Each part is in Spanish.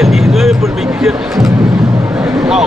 el 19 por el 27.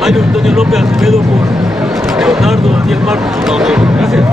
Mario Antonio López Acevedo por Leonardo Daniel Marcos. Gracias.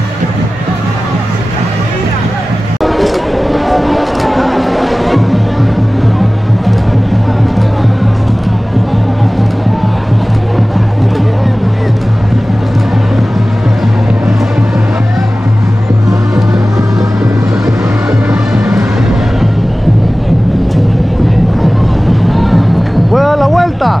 Vuelta.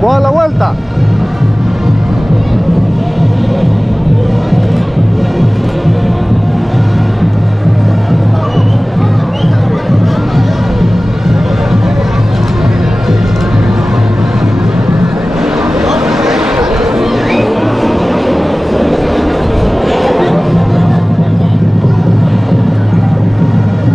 Voy a dar la vuelta.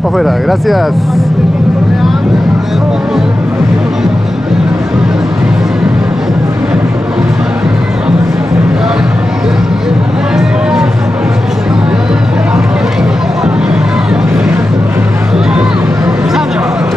Para afuera, gracias.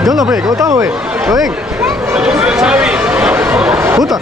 ¿Qué onda? ¿Cómo estamos, pe? ¿Todo bien? Puta.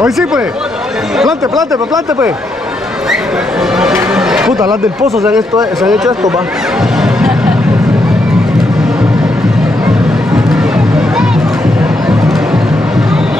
Hoy sí, pues. Plante, plante, pues, plante, pues. Puta, las del pozo se han, esto- se han hecho esto, pa.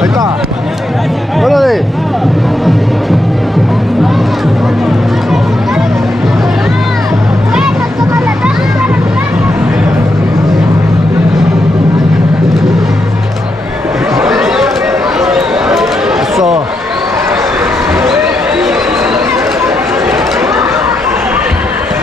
Ahí está. Órale.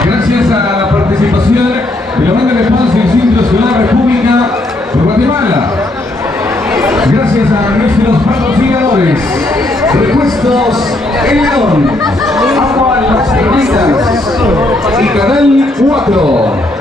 Gracias a la participación de la banda de Espacio y Centro Ciudad República de Guatemala. Gracias a nuestros patrocinadores. Repuestos El León, Agua Las Perlitas y Canal 4.